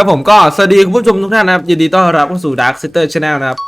ครับผมก็สวัสดีคุณผู้ชมทุกท่านนะครับ ยินดีต้อนรับเข้าสู่ Dark Sister Channel นะครับ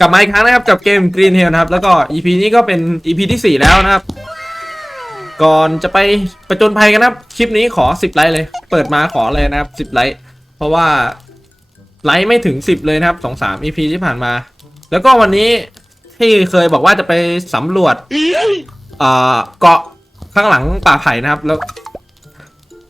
กลับมาอีกครั้งนะครับกับเกม Green Hill นะครับ แล้วก็ EP นี้ก็เป็น EP ที่ 4 แล้วนะครับ ก่อนจะไปประจนภัยกันนะครับ คลิปนี้ขอ 10 ไลค์เลย เปิดมาขอเลยนะครับ 10 ไลค์ เพราะว่า ไลค์ไม่ถึง 10 เลยนะครับ2 3 EP ที่ผ่านมา แล้วก็วันนี้ที่เคยบอกว่าจะไปสำรวจเอ่อเกาะข้างหลังป่าไผ่นะครับ แล้ว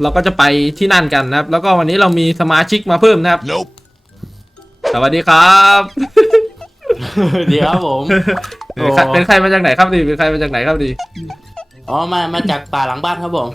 เราก็จะไปที่นั่นกันนะครับ แล้วก็วันนี้เรามีสมาชิกมาเพิ่มนะครับ Nope. สวัสดีครับเดี๋ยวครับผม โอ้ เป็นใครมาจากไหนครับดีเป็นใครมาจากไหนครับดีอ๋อมามาจากป่าหลังบ้านครับผม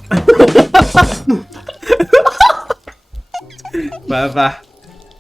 ไปไป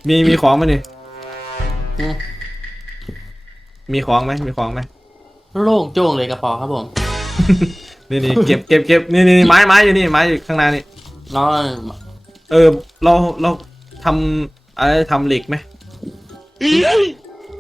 มีมีของไหมนี่ อืม มีของไหมมีของไหมโล่งโจ้งเลยกระเป๋าครับผม นี่นี่เก็บเก็บเก็บนี่นี่นี่ไม้ไม้อยู่นี่ไม้อยู่ข้างหน้านี่ น้องเออ เราเราทำอะไรทำเหล็กไหม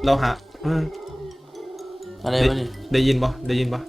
เราหาเอออะไรวะนี่ได้ยินปะได้ยินปะ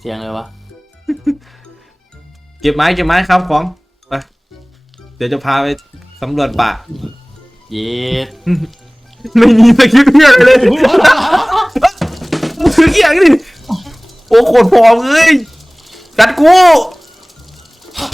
เสียงอะไรวะ เก็บไม้เก็บไม้ครับของไปเดี๋ยวจะพาไปสำรวจป่า เย็ดไม่มีสคริปต์เพี้ยอะไรเลยคือเกี่ยงนี่โอ้โคตรพอมเลยกัดกู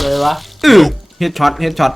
เลยวะเออเฮดช็อตเฮดช็อต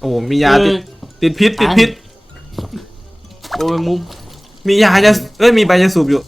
โอ้มียาติดเอ้ยติดพิษติดพิษโอ้ยมุมมียาจะเอ้ยมีใบจะสูบอยู่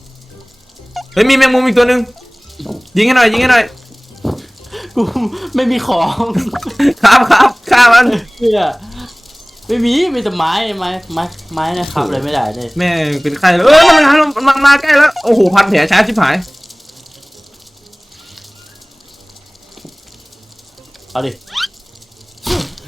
เฮ้ยมีแมงมุมอีกตัวหนึ่งยิงให้หน่อยยิงให้หน่อยกูไม่มีของครับครับฆ่ามันเนี่ยไม่มีมีแต่ไม้ไม้ไม้ไม้นะครับอะไรไม่ได้เลยแม่งเป็นใครเลยเออมันมามันมามาใกล้แล้วโอ้โหพันแผลช้าชิบหาย เอาดิ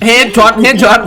เฮดช็อตเฮดช็อต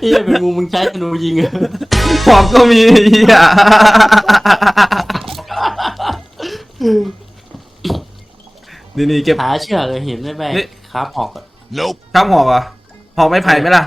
เฮียเป็นงูมึงใช้ธนูยิงเหรอหอกก็มีเหี้ยนี่นี่เก็บ หาเชือกเลยเห็นได้ไหมนี่ ครับหอกอะ Nope. ครับหอกเหรอะหอกไม้ไผ่ไหมล่ะ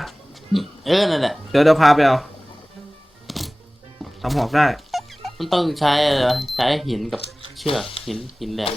เออนั่นแหละ เดี๋ยวเดี๋ยวพาไปเอาทำหอกได้ มันต้องใช้อะไรวะใช้หินกับเชือกหินหินแหลม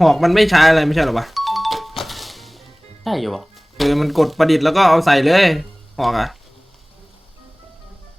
หอกมันไม่ใช้อะไรไม่ใช่เหรอวะ ได้อยู่วะคือมันกดประดิษฐ์แล้วก็เอาใส่เลยหอกอะ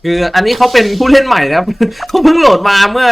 คืออันนี้เขาเป็นผู้เล่นใหม่นะครับ เขาเพิ่งโหลดมาเมื่อ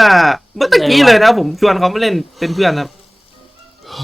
เมื่อตะกี้เลยนะผมชวนเขามาเล่นเป็นเพื่อนครับ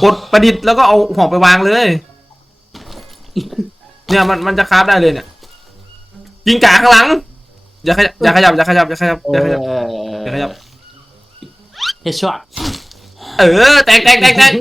กดประดิษฐ์แล้วก็เอาหอกไปวางเลย เนี่ยมันมันจะคราฟได้เลยเนี่ยยิงจ่าข้างหลัง อย่าขยับอย่าขยับอย่าขยับอย่าขยับอย่าขยับอย่าขยับเฮดช็อตเออแตกแตกแตกแตก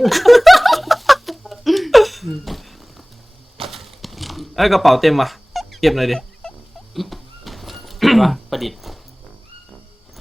เอ้ยกระเป๋าเต็มว่ะ เก็บหน่อยดิ วะประดิษฐ์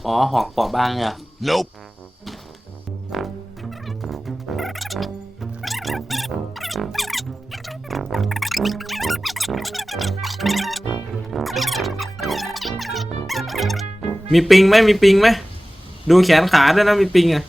อ๋อหอกปอบบ้างเนี่ย Nope. มีปิงไหมมีปิงไหมดูแขนขาด้วยนะมีปิงอะ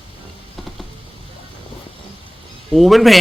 โอ้เป็นแผล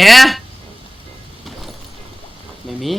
ไม่มี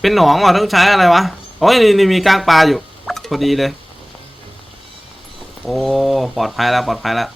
เป็ นหนองว่ะต้องใช้อะไรวะโอ้ยนี่นี่มีก้างปลาอยู่ พอดีเลย โอ้ปลอดภัยแล้วปลอดภัยแล้ว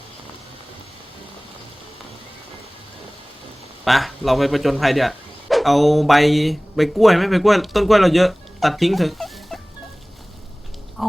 ไปเราไปประจนภัยเดี๋ยวาเอาใบใบกล้วยไหมใบกล้วย ต้นกล้วยเราเยอะตัดทิ้งเถอะเอ้า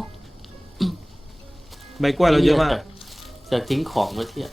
ใบกล้วยเราเยอะมากจะทิ้งของไว้เที่ย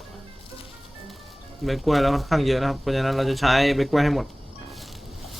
ใบกล้วยเราค่อนข้างเยอะนะครับเพราะฉะนั้นเราจะใช้ใบกล้วยให้หมด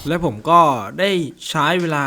และผมก็ได้ใช้เวลา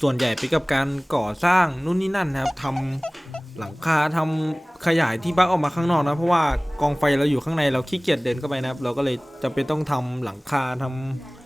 ส่วนใหญ่ไปกับการก่อสร้างนู่นนี่นั่นนะครับทำหลังคาทำขยายที่บักออกมาข้างนอกนะเพราะว่ากองไฟเราอยู่ข้างในเราขี้เกียจเดินเข้าไปนะครับ เราก็เลยจำเป็นต้องทำหลังคาท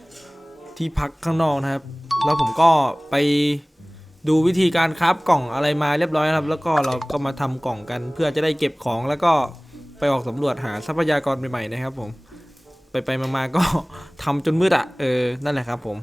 ำที่พักข้างนอกนะครับ แล้วผมก็ไปดูวิธีการคราฟกล่องอะไรมาเรียบร้อยนะครับ แล้วก็เราก็มาทำกล่องกันเพื่อจะได้เก็บของแล้วก็ไปออกสำรวจหาทรัพยากรใหม่ๆนะครับผม ไปไปๆมาๆก็ทำจนมืดอะเออ นั่นแหละครับผม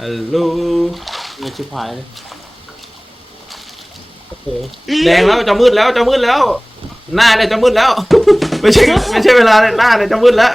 ฮัลโหลเงินชิบหายเลยแดงแล้วจะมืดแล้วจะมืดแล้ว หน้าเนี่ยจะมืดแล้ว ไม่ใช่ไม่ใช่เวลาเลยหน้าเนี่ยจะมืดแล้ว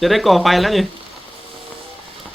จะได้ก่อไฟแล้วนี่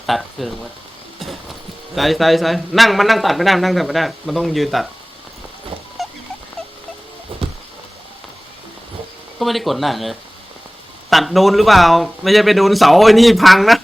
ตัดเครื่องไว้ใส่ใส่ใส่นั่งมันนั่งตัดไม่ได้มันนั่งตัดไม่ได้ มันต้องยืนตัด ก็ไม่ได้กดหนังเลยตัดโดนหรือเปล่า ไม่ใช่ไปโดนเสาไอ้นี่พังนะ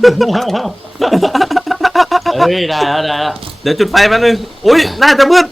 เอ้ยได้แล้วได้แล้วเดี๋ยวจุดไฟแป๊บนึงอุ้ยน่าจะมืด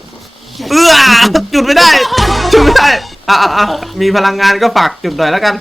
เอื้อจุดไม่ได้ จุดไม่ได้อะอะอะมีพลังงานก็ฝากจุดหน่อยแล้วกัน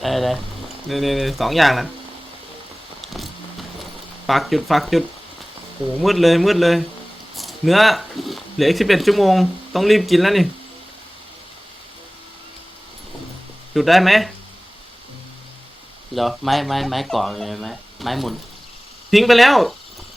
ได้ได้นี่นี่นี่สองอย่างนะฝากจุดฝากจุดโอ้มืดเลยมืดเลย เนื้อเหลืออีกสิบเอ็ดชั่วโมง ต้องรีบกินแล้วนี่ จุดได้ไหมเดี๋ยวไม้ไม้ไม้ก่ออยู่เลยไหมไม้หมุนทิ้งไปแล้ว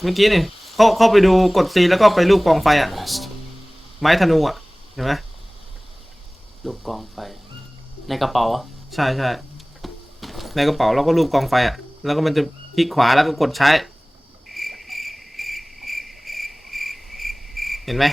เมื่อกี้นี่เข้าเข้าไปดูกดซีแล้วก็ไปรูปกองไฟอะ ไม้ธนูอะเห็นไหมลูกกองไฟ ในกระเป๋าอะใช่ใช่ในกระเป๋าเราก็รูปกองไฟอะ แล้วก็มันจะคลิกขวาแล้วก็กดใช้ เห็นไหม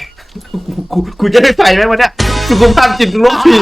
กูกูจะได้ไฟไหมวันเนี้ยสุขภาพจิตลบสี่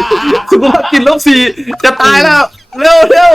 สุขภาพจิตลบสี่จะตายแล้วเร็วเร็ว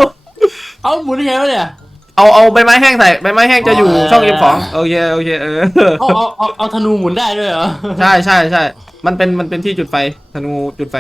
เอ้าหมุนยังไงวะเนี่ยเอาเอาใบไม้แห้งใส่ใบไม้แห้งจะอยู่อ๋อช่องเก็บของโอเคโอเคเออเอาเอาเอาเอาธนูหมุนได้ด้วยเหรอใช่ใช่ใช่มันเป็นมันเป็นที่จุดไฟธนูจุดไฟ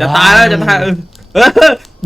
จะตายแล้วจะตายเออเอ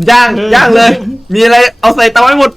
อย่างย่างเลย มีอะไรเอาใส่เตาให้หมด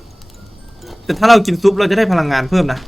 แต่ถ้าเรากินซุปเราจะได้พลังงานเพิ่มนะ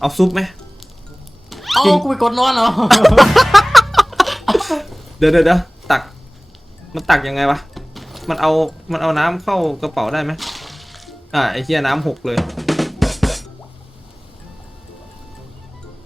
เอาซุปไหม เอาจริงกูไปกดนอนเหรอเดี๋ยวเดี๋ยวเดี๋ยวตัก มันตักยังไงวะ มันเอา มันเอาน้ำเข้ากระเป๋าได้ไหมอ่าไอ้เหี้ยน้ำหกเลย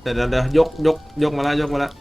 เดี๋ยวเดี๋ยวเดี๋ยวยกยกยกมาแล้วยกมาแล้ว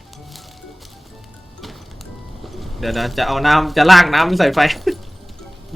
เดี๋ยวเดี๋ยวจะเอาน้ำจะลากน้ำใส่ไฟ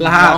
ลาก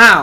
อ้าว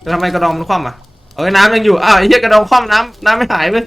แต่ทำไมกระดองมันคว่ำอะ เอ้ยน้ำยังอยู่ อ้าวไอ้เหี้ยกระดองคว่ำน้ำน้ำไม่หายเลย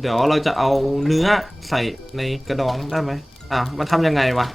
เดี๋ยวเราจะเอาเนื้อใส่ในกระดองได้ไหมอะมันทำยังไงวะ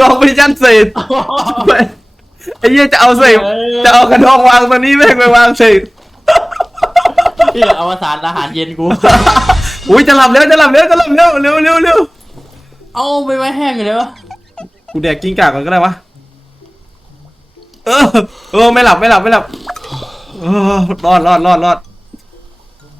เผื่อเอากระดองไปยัดใส่ไปไอ้เหี้ยจะเอาใส่จะเอากระดองวางตรงนี้แม่งไปวางใส่นี่อวสานอาหารเย็นกูอุ้ยจะหลับแล้วจะหลับแล้วจะหลับแล้วเร็วเร็วเร็วเอาไปไว้แห้งอยู่เลยวะกูแดกกิ้งก่าก่อนก็ได้วะเออเออไม่หลับไม่หลับไม่หลับเออรอดรอดรอดรอด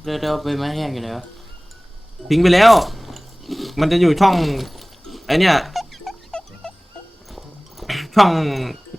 เดี๋ยวเดี๋ยวไปไม้แห้งอยู่เลยวะทิ้งไปแล้ว มันจะอยู่ช่องไอเนี่ย ช่อง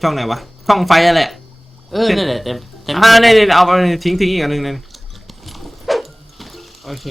ช่องไหนวะ ช่องไฟอะแหละเออนี่นแหละเต็มเต็มอ่าเนี่ยเนี่ยเอาไปทิ้งทิ้งอีกอันหนึ่งเนี่ยโอเค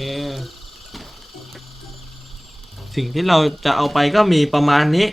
สิ่งที่เราจะเอาไปก็มีประมาณนี้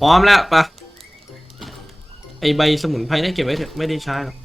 พร้อมแล้วปะไอใบสมุนไพรเนี่ยเก็บไว้เถอะไม่ได้ใช้หรอก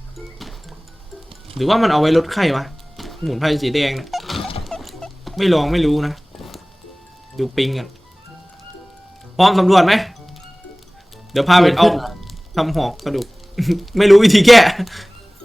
หรือว่ามันเอาไว้ลดไข้วะสมุนไพรสีแดงเนี่ยไม่ลองไม่รู้นะ ดูปิงกันพร้อมสำรวจไหมเดี๋ยวพาไปเอาทำหอกกระดูก ไม่รู้วิธีแก้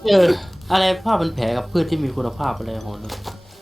เออ อะไรภาพเป็นแผลกับพืชที่มีคุณภาพอะไรโหน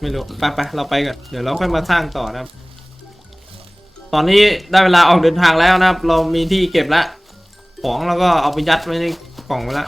ไม่รู้ ไปไปเราไปกันเดี๋ยวเราค่อยมาสร้างต่อนะครับ ตอนนี้ได้เวลาออกเดินทางแล้วนะครับ เรามีที่เก็บแล้วของเราก็เอาไปยัดไว้ในกล่องไว้แล้ว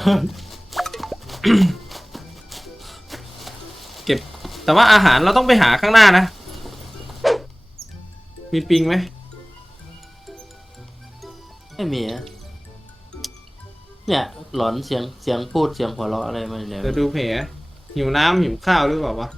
เก็บ แต่ว่าอาหารเราต้องไปหาข้างหน้านะ มีปิงไหมไม่มีอะ เนี่ยหลอนเสียงเสียงพูดเสียงหัวเราะอะไรมาเนี่ยเดี๋ยวดูแผลหิวน้ำหิวข้าวหรือเปล่าวะ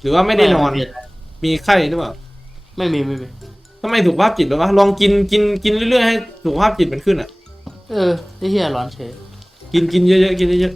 หรือว่าไม่ได้นอน มีไข้หรือเปล่าไม่มีไม่มีทำไมสุขภาพจิตหรอวะลองกินกินกินเรื่อยๆให้สุขภาพจิตมันขึ้นอะ เออไอ้เหี้ยร้อนเฉยกินกินเยอะๆกินเยอะ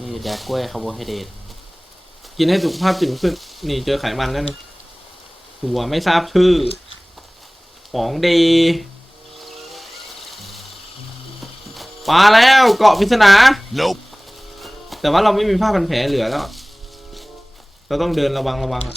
นี่แดกกล้วยคาร์โบไฮเดรตๆกินให้สุขภาพจิตมันขึ้น นี่เจอไขมันแล้วนี่ถั่วไม่ทราบชื่อ ของดี มาแล้วเกาะปริศนา Nope. แต่ว่าเราไม่มีผ้าพันแผลเหลือแล้ว เราต้องเดินระวังระวังอะ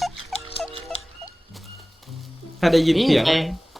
ถ้าได้ยินนี่เสียงใบ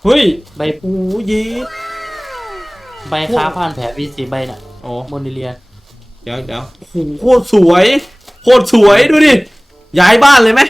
เฮ้ยใบโอ้ยยีดใบค้าผ่านแผลวีสีใบน่ะอ๋อโมนิเลียเดี๋ยวเดี๋ยวโอ้โหโคตรสวยโคตรสวยดูดิย้ายบ้านเลยไหม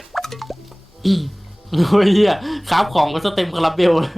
โอ้ยเหี้ยคราฟของก็สเต็มคาราเบลเลย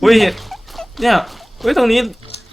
เฮ้ยเนี่ยเฮ้ยตรงนี้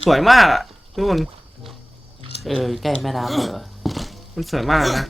สวยมากอะทุกคนเออใกล้แม่น้ำเลยเหรอมันสวยมากเลยนะ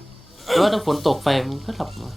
แต่ว่าถ้าฝนตกไฟมันก็ดับมา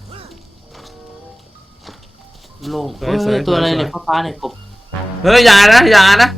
โล่งสวยสวยเฮ้ยตัวอะไรสวยเนี่ยฟ้าๆเนี่ยกบเฮ้ยอย่านะอย่านะ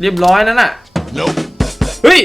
เรียบร้อยนั่นน่ะเฮ้ย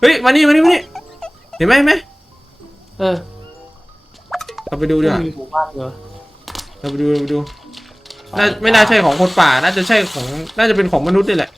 เฮ้ยมานี่มานี่มานี่เห็นไหมเห็นไหมเออเราไปดูดีกว่ามีหมู่บ้านเหรอเราไปดูเราไปดู น่าไม่น่าใช่ของคนป่า น่าจะใช่ของ น่าจะเป็นของมนุษย์นี่แหละ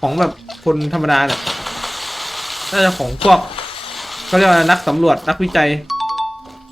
ของแบบคนธรรมดาเนี่ยน่าจะของพวกเขาเรียกว่านักสำรวจนักวิจัย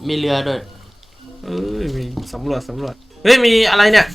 มีเรือด้วย เอ้ยมีสำรวจสำรวจ เฮ้ยมีอะไรเนี่ย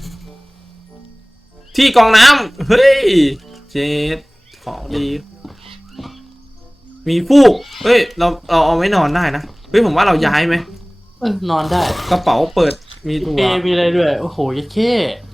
ที่กรองน้ำเฮ้ยเจ็ดของดี มีฟูกเฮ้ยเราเราเอาไว้นอนได้นะ เฮ้ยผมว่าเราย้ายไหมเออนอนได้ กระเป๋าเปิด มีตัวเปรย์มีอะไรด้วย โอ้โหยัดเข้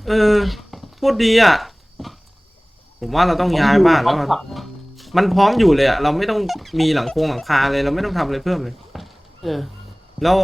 เออพูดดีอะ ผมว่าเราต้องย้ายบ้านแล้วมันมันพร้อมอยู่เลยอะ เราไม่ต้องมีหลังโครงหลังคาเลย เราไม่ต้องทำอะไรเพิ่มเลย เออ แล้ว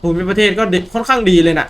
ภูมิประเทศก็ดีค่อนข้างดีเลยน่ะ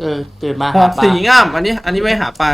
เออตื่นมาหอหาบปลาสีงาม อันนี้ อันนี้ไว้หาปลา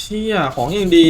เชี่ยของยังดี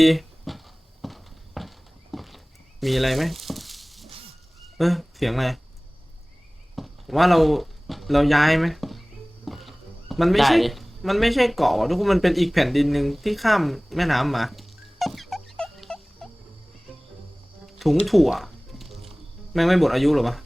มีอะไรไหมเออเสียงอะไร ผมว่าเราเราย้ายไหมมันไม่ได้ใช่เลยมันไม่ใช่เกาะว่ะทุกคนมันเป็นอีกแผ่นดินหนึ่งที่ข้ามแม่น้ำมา ถุงถั่ว แม่งไม่หมดอายุหรอวะ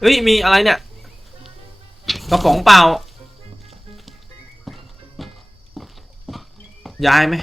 เฮ้ย มีอะไรเนี่ย กระป๋องเปล่า ย้ายไหม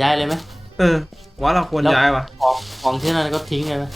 ย้ายเลยไหมเออ ว่าเราควรย้ายวะของของที่นั่นก็ทิ้งเลยไหม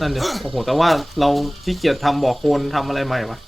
นั่นเดี๋ยวโอ้โห แต่ว่าเราขี้เกียจทำบ่อโคลนทำอะไรใหม่วะ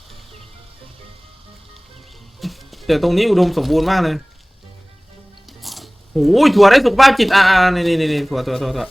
แต่ตรงนี้อุดมสมบูรณ์มากเลยโอ้ยถั่วได้สุขภาพจิตอ่าๆนี่นี่นี่ถั่วถั่วถั่วถั่ว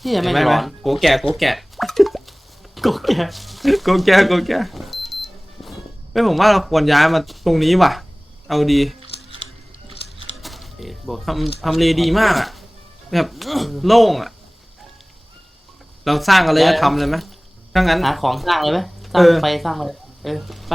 ที่ยังเห็ไม่นไหมร้อนโกแก่โกแก่ก็แกโกแก่โกแก่ไม่ผมว่าเราควรย้ายมาตรงนี้ว่ะ เอาดีเอ๊ะบอกทำทำเลดีมากอะแบบโล่งอะ เราสร้างอะไรจะทำเลยไหมถ้างั้น หาของสร้างเลยไหมสร้างเออ ไฟสร้างเลยเออไป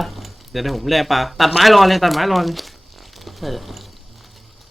เดี๋ยวเดี๋ยวผมแล่ปลาตัดไม้รอเลยตัดไม้รอเลยเออ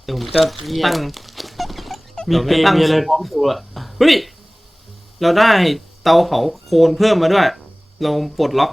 เดี๋ยวผมจะตั้ง มีเราเปไม่รย์ตั้งมีอะไรพร้อมตัวเฮ้ย เราได้เตาเผาโคลนเพิ่มมาด้วย เราปลดล็อก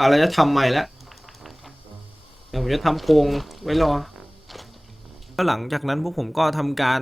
อะไรจะทำใหม่แล้วเดี๋ยวผมจะทำโครงไว้รอแล้วหลังจากนั้นพวกผมก็ทำการ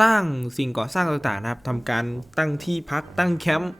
สร้างสิ่งก่อสร้างต่างๆนะครับทำการตั้งที่พักตั้งแคมป์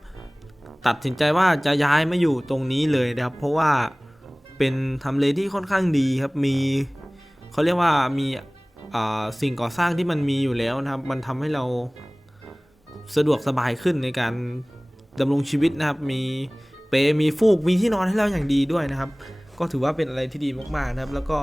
ตัดสินใจว่าจะย้ายมาอยู่ตรงนี้เลยนะครับ เพราะว่าเป็นทำเลที่ค่อนข้างดีครับมีเขาเรียกว่ามีสิ่งก่อสร้างที่มันมีอยู่แล้วนะครับ มันทำให้เราสะดวกสบายขึ้นในการดำรงชีวิตนะครับ มีเปมีฟูกมีที่นอนให้เราอย่างดีด้วยนะครับ ก็ถือว่าเป็นอะไรที่ดีมากๆนะครับ แล้วก็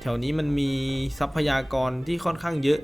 แถวนี้มันมีทรัพยากรที่ค่อนข้างเยอะ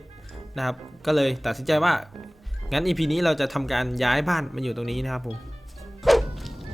นะครับ ก็เลยตัดสินใจว่า งั้น EP นี้เราจะทำการย้ายบ้านมาอยู่ตรงนี้นะครับผม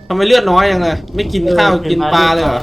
ทำไมเลือดน้อยยังไงไม่กินข้าวกินปลาเลยเหรอ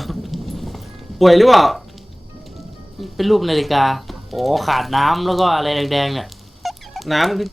ป่วยหรือเปล่า เป็นรูปนาฬิกา โอ้ขาดน้ำแล้วก็อะไรแดงๆเนี่ย น้ำคือ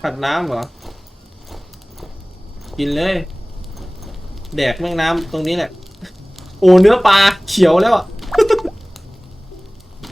ผัดน้ำเหรอ กินเลย แดกแม่งน้ำตรงนี้แหละ โอ้เนื้อปลาเขียวแล้วอะ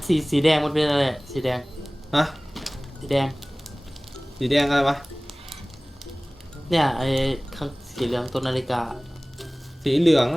สีสีแดงมันเป็นอะไรสีแดง ฮะสี แดง สีแดงอะไรวะ เนี่ยไอ้ข้างสีเหลืองตัวนาฬิกาสีเหลือง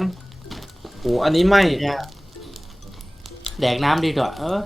โอ้อันนี้ไม่ เนี่ยแดกน้ำดีกว่าเออ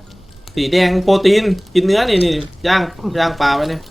สีแดงโปรตีน กินเนื้อนี่นี่ย่างย่างปลาไว้เนี่ย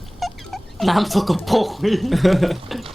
น้ำสกปรก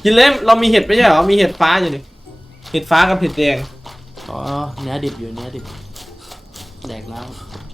กินเลยเรามีเห็ดไม่ใช่เหรอ มีเห็ดฟ้าอยู่นี่ เห็ดฟ้ากับเห็ดแดง อ๋อเนื้อดิบอยู่เนื้อดิบ แดกน้เ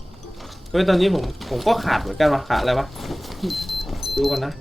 ฮ้ยตอนนี้ผมผมก็ขาดเหมือนกันวะขาดอะไรวะดูกันนะ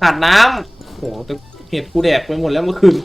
ขาดน้ำโหแต่เห็ดกูแดกไปหมดแล้วเมื่อคืน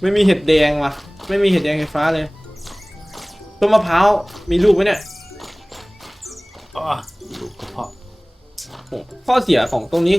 ไม่มีเห็ดแดงว่ะไม่มีเห็ดแดงเห็ดฟ้าเลยต้นมะพร้าวมีลูกไหมเนี่ยำอ๋อลูกกระเพาะโหข้อเสียของตรงนี้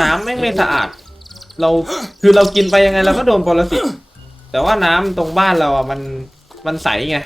น้ำไม่งไม่สะอาด เราคือเรากินไปยังไงเราก็โดนปรสิตแต่ว่าน้ำตรงบ้านเราอะมันมันใสไง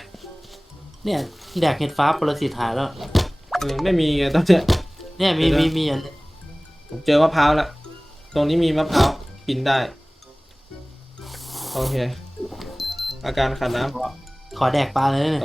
เนี่ยแดกเห็ดฟ้าปรสิตหายแล้ว เออไม่มีไงตอนเนี้ย เนี่ยมีเดี๋ยวนะ มีมีอันนี้ผมเจอมะพร้าวแล้วตรงนี้มีมะพร้าวกินได้ โอเค อาการขาดน้ำขอแดกปลาเลยเนี่ย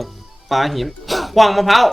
ปลาหิมคว้างมะพร้าว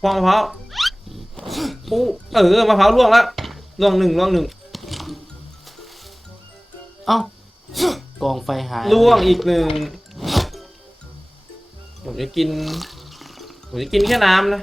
คฟองมะพร้าวปูเออมะพร้าวล่วงแล้วล่วงหนึ่งล่วงหนึ่งเอ้ากองไฟหายล่วงอีกหนึ่ง ผมจะกิน ผมจะกินแค่น้ำนะ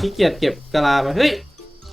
ขี้เกียจเก็บกะลาไปเฮ้ย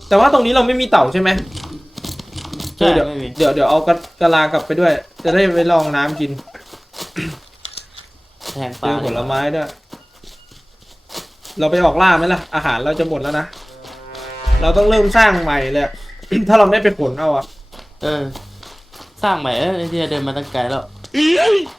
แต่ว่าตรงนี้เราไม่มีเต่าใช่ไหมใช่เดี๋ยวไม่มี เดี๋ยวเดี๋ยวเอากะกะลากลับไปด้วย จะได้ไปลองน้ำกิน แทงปเจลาอผลไม้ด้วย เราไปออกล่าไหมล่ะ อาหารเราจะหมดแล้วนะ เราต้องเริ่มสร้างใหม่เลยอะ ถ้าเราไม่ไปขนเอาอะเออ สร้างใหม่เออไอเดียเดินมาตั้งไกลแล้ว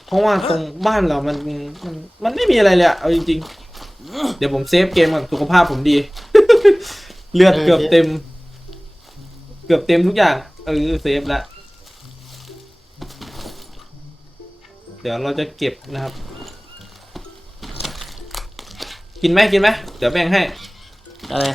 เพราะว่าตรงบ้านเรามันมันมันไม่มีอะไรเลยอะเอาจริงๆ เดี๋ยวผมเซฟเกมก่อนสุขภาพผมดี เลือดเกือบเต็ม เกือบเต็มทุกอย่าง เออเซฟละเดี๋ยวเราจะเก็บนะครับ กินไหมกินไหมเดี๋ยวแบ่งให้อะไร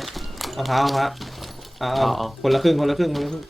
มะพร้าวมะพร้าวเอาเอาเอาเอาคนละครึ่งคนละครึ่งคนละครึ่ง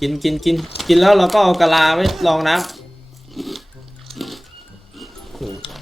กินกินกินกินแล้วเราก็เอากะลาไว้รองน้ำโอ้โห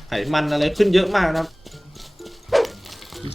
ไขมันอะไรขึ้นเยอะมากนะครับ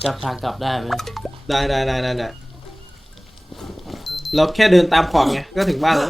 จำทางกลับได้ไหมได้ได้ได้ได้ได้เราแค่เดินตามขอบไงก็ถึงบ้านแล้ว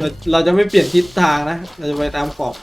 เราเราจะไม่เปลี่ยนทิศทางนะ เราจะไปตามขอบ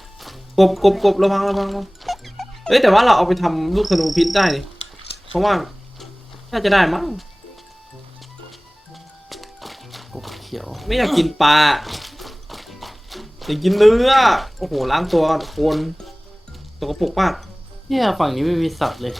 กบกบกบระวังระวังระวังเอ้ยแต่ว่าเราเอาไปทำลูกธนูพิษได้นี่เพราะว่าน่าจะได้มั้ง เขียว ไม่อยากกินปลาอยากกินเนื้อ โอ้โห ล้างตัวก่อนโคนตกกระปุกมากเนี่ยฝั่งนี้ไม่มีสัตว์เลย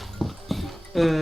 เออ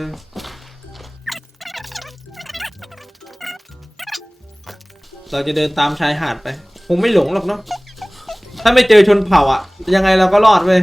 เราจะเดินตามชายหาดไป คงไม่หลงหรอกเนาะ ถ้าไม่เจอชนเผ่าอะยังไงเราก็รอดเว้ย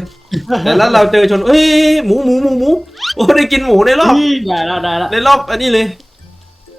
แต่แล้วเราเจอชน เอ้ย หมูหมูหมูหมู โอ้ได้กินหมูในรอบ ได้แล้วได้แล้วในรอบอันนี้เลย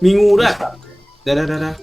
มีงูด้วย เดี๋ยวเดี๋ยวเดี๋ยวเดี๋ยว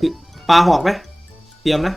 คือปลาหอกไหมเตรียมนะ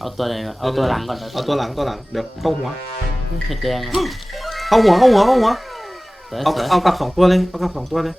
เอาตัวไหนก่อนเอาตัวหลังก่อนเอาตัวหลังตัวหลัง เดี๋ยวเข้าหัว เห็ดแดงอะเข้าหัวเข้าหัวเข้าหัว สวยเอาสวยเอากลับสองตัวเลย เอากลับสองตัวเลย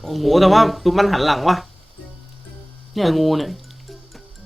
โอ้โอ้โหโหแต่ว่าตัวมันหันหลังว่ะ เนี่ยงูเนี่ย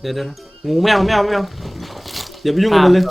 เดี๋ยวเดี๋ยวนะงูไม่เอาไม่เอาไม่เอาเดี๋ยวไปยุ่งกับมันเลย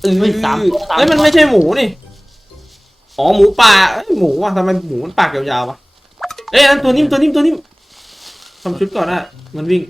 เออเฮ้ยสามตัวสามเฮ้ยมันตัวไม่ใช่หมูนี่ อ๋อหมูป่าเอ้ยหมูว่ะทำไมหมูมันปากยาวๆวะเอ้ยนั่นตัวนิ่มตัวนิ่มตัวนิ่มทำชุดก่อนอะมันวิ่ง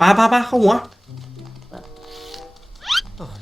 ปลาปลาปลาเข้าหัว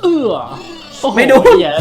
เออโอ้โหไม่โดน เหี้ย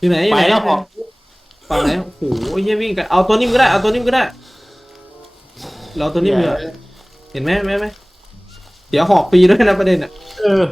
อยู่ไหนอยู่ไปไหนแล้วออกฝั่งไหนโอ้โหเฮียวิ่งกันเอาตัวนิ่มก็ได้เอาตัวนิ่มก็ได้เราตัวนิ่มเลยเห็นไหมเห็นไหมเห็นไหมเดี๋ยวหอกปีด้วยนะประเด็นอะเออ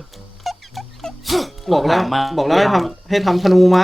บอกแล้วหามาบอกแล้วให้หาทำให้ทำธนูมา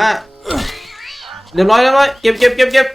เรียบร้อยเรียบร้อยเก็บเก็บเก็บเก็บ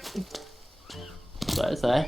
สวยสวย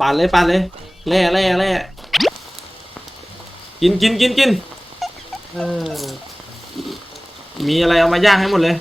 ปาดเลยปาดเลยแล่แล่แล่กินกินกินกินเออมีอะไรเอามาย่างให้หมดเลย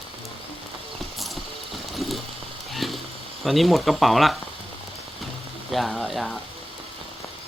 ตอนนี้หมดกระเป๋าละย่างแล้วย่างแล้ว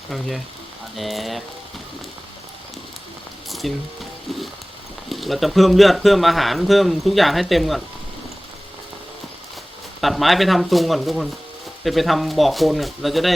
โอเคเอาแดกกิน เราจะเพิ่มเลือดเพิ่มอาหารเพิ่มทุกอย่างให้เต็มก่อน ตัดไม้ไปทำซุงก่อนทุกคน ไปไปทำบ่อโคลนก่อนเราจะได้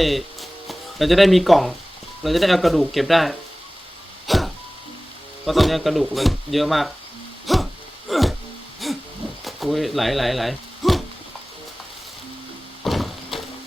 เราจะได้มีกล่อง เราจะได้เอากระดูกเก็บได้เพราะตอนนี้กระดูกเราเยอะมากอุ้ยไหลไหลไหล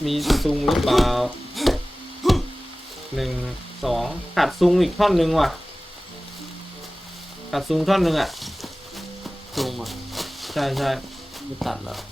มีซุงหรือเปล่าหนึ่งสองขาดซุงอีกท่อนหนึ่งว่ะขาดซุงท่อนหนึ่งอะซุงอะใช่ใช่ไม่ตัดแล้ว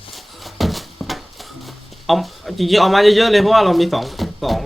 เอาจริงๆเอามาเยอะๆเลยเพราะว่าเรามีสองสอง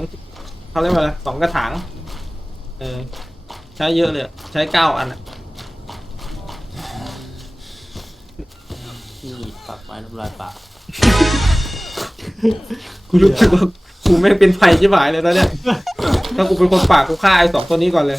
เขาเรียกว่าอะไรสองกระถางเออใช้เยอะเลยอะใช้เก้าอันอะนี่ปักไม้ทำลายป่ากูรู้สึกว่ากูแม่งเป็นไผ่ชิบหายเลยตอนเนี้ยถ้ากูเป็นคนป่ากูฆ่าไอ้สองตัวนี้ก่อนเลย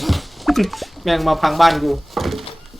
แม่งมาพังบ้านกู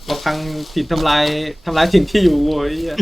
มาพังถิ่นทำลายทำลายถิ่นที่อยู่กูไอ้เหี้ย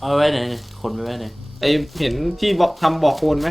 เอาไว้ไหนเนี่ยขนไปไว้ไหน ไอเห็นที่บอกทำบ่อโคลนไหม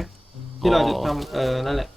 ที่เราจะอ๋อทำเออนั่นแหละ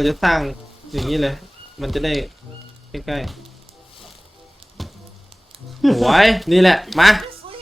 เราจะสร้างอย่างนี้เลย มันจะได้ใกล้ๆโอ้ยนี่แหละ มา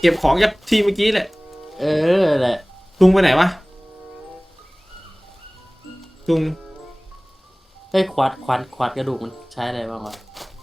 เก็บของจากที่เมื่อกี้แหละ เออแหละตุงไปไหนวะตุงเอ้ยควัดควัดควัดกระดูกมันใช้อะไรบ้างวะ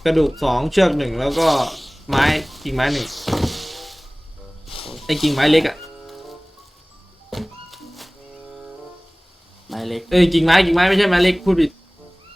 กระดูกสองเชือกหนึ่งแล้วก็ไม้กิ่งไม้หนึ่งไอ้กิ่งไม้เล็กอะ ม้เล็กเอ้ยกิ่งไม้กิ่งไม้ไม่ใช่ไม้เล็กพูดผิด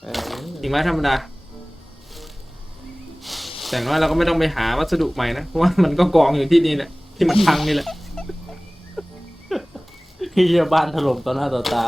เออกิ่งไม้ธรรมดาแต่อย่างน้อยเราก็ไม่ต้องไปหาวัสดุใหม่นะเพราะว่ามันก็กองอยู่ที่นี่แหละที่มันพังนี่แหละพี่เชี่ยบ้านถล่มต่อหน้าต่อตา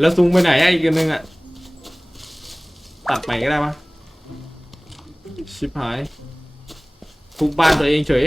แล้วซุงไปไหนอะอีกอันหนึงอะตัดใหม่ก็ได้ปะชิบหายทุกบ้านตัวเองเฉย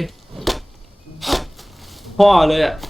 พ่อเลยอะใ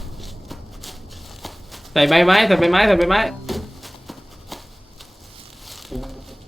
ส่ใบไม้ใส่ใบไม้ใส่ใบไม้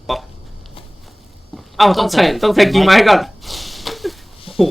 ป๊อกเอ้าต้องใส่ต้องใส่กิ่งไม้ก่อนโอ้โห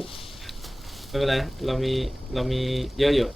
ไม่เป็นไรเรามีเรามีเยอะอยู่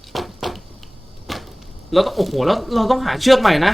แล้วต้องโอ้โหแล้วเราต้องหาเชือกใหม่นะ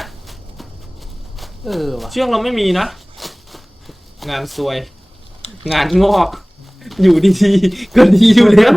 เออว่ะเชือกเราไม่มีนะ งานซวย งานงอก อยู่ดีๆก็ดีอยู่แล้ว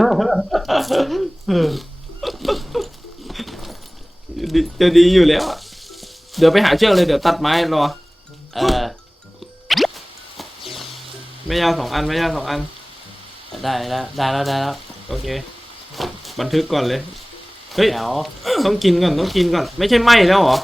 ดีจะดีอยู่แล้วอะเดี๋ยวไปหาเชือกเลยเดี๋ยวตัดไม้รอ เออ ไม่ยาวสองอันไม่ยาวสองอัน ได้แล้วได้แล้วได้แล้วโอเค บันทึกก่อนเลย เฮ้ยแถวต้องกินก่อนต้องกินก่อน ไม่ใช่ไหมแล้วเหรอ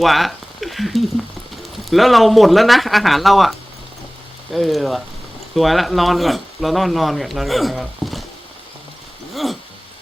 หวะแล้วเราหมดแล้วนะ อาหารเราอะเออว่ะสวยละนอนก่อน เราต้องนอนก่อนนอนก่อนนอนก่อน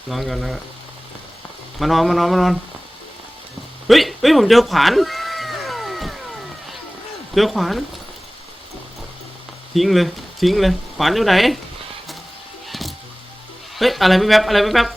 นอนก่อนนอนก่อน มานอนมานอนมานอนเฮ้ยเฮ้ยผมเจอขวาน เจอขวาน ทิ้งเลยทิ้งเลยขวานอยู่ไหนเฮ้ยอะไรไม่แป๊บอะไรไม่แป๊บ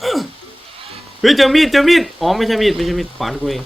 เฮ้ยเจอมีดเจอมีดอ๋อไม่ใช่มีดไม่ใช่มีดขวานกูเอง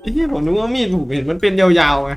ไอ้เหี้ยผมนึกว่ามีดผมเห็นมันเป็นยาวๆไง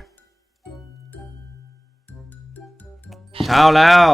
เช้าแล้ว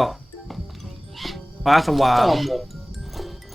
ฟ้าสว่าง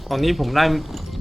ต่อหมกตอนนี้ผมได้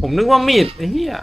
ผมนึกว่ามีดไอ้เหี้ย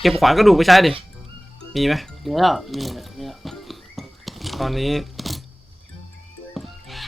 เก็บขวานกระดูกไปใช้ดิ มีไหม มีแล้วมีแล้วมีแล้วตอนนี้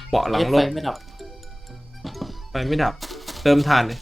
เบาะหลังเอ๊ะรไฟถไม่ดับไฟไม่ดับ เติมถ่านดิ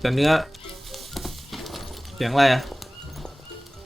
แต่เนื้อ เสียงอะไรอะ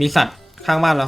มีสัตว์ข้างบ้านเรา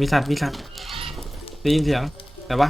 มีสัตว์มีสัตว์ได้ยินเสียง แต่ว่า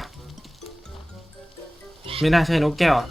ไม่น่าใช่นกแก้วอะ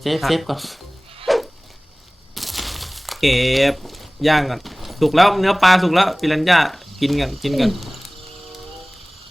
เซฟเซฟก่อนเก็บย่างก่อนสุกแล้วเนื้อปลาสุกแล้วปิรันย่ากินกันกินกัน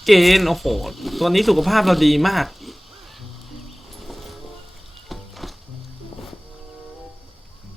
เกณฑ์โอ้โหตัวนี้สุขภาพเราดีมาก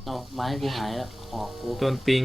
เอาไม้กูหายแล้วหอกกูโดนปิง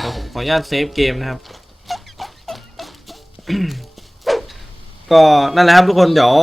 เดี๋ยวผมขออนุญาตเซฟเกมนะครับ ก็นั่นแหละครับทุกคนเดี๋ยว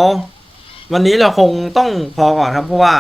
วันนี้เราคงต้องพอก่อนครับ เพราะว่า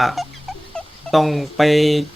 ต้องไป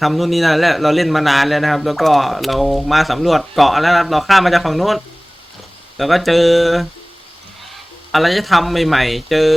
ทำนู่นนี่นั่นแล้วเราเล่นมานานแล้วนะครับ แล้วก็เรามาสำรวจเกาะแล้วครับ เราข้ามมาจากฝั่งโน้นแล้วก็เจออะไรจะทำใหม่ๆ เจอ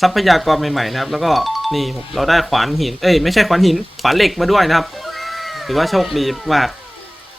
ทรัพยากรใหม่ๆนะครับ แล้วก็นี่ผมเราได้ขวานหิน เอ้ยไม่ใช่ขวานหินขวานเหล็กมาด้วยนะครับถือว่าโชคดีมาก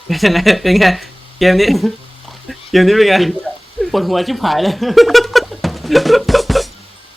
เป็นไงเป็นไงเกมนี้ เกมนี้เป็นไง ปวดหัวชิบหายเลย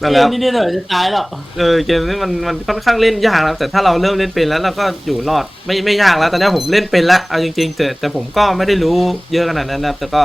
นั่นแหละครับนี่เนี่ยเดี๋ยวจะตายแล้วเออเกมนี้มันมันค่อนข้างเล่นยากนะครับแต่ถ้าเราเริ่มเล่นเป็นแล้วเราก็อยู่รอดไม่ไม่ยากแล้วตอนนี้ผมเล่นเป็นแล้วเอาจริงๆแต่แต่ผมก็ไม่ได้รู้เยอะขนาดนั้นนะครับ แต่ก็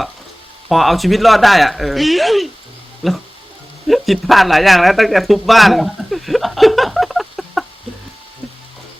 พอเอาชีวิตรอดได้อะเออแล้วผิดพลาดหลายอย่างแล้ว ตั้งแต่ทุบบ้าน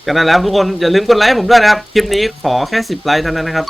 กันนั่นแหละครับทุกคนอย่าลืมกดไลค์ให้ผมด้วยนะครับคลิปนี้ขอแค่สิบไลค์เท่านั้นนะครับ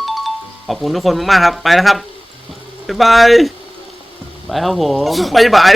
ขอบคุณทุกคนมากๆครับ ไปแล้วครับบ๊ายบาย ไปครับผม บายบาย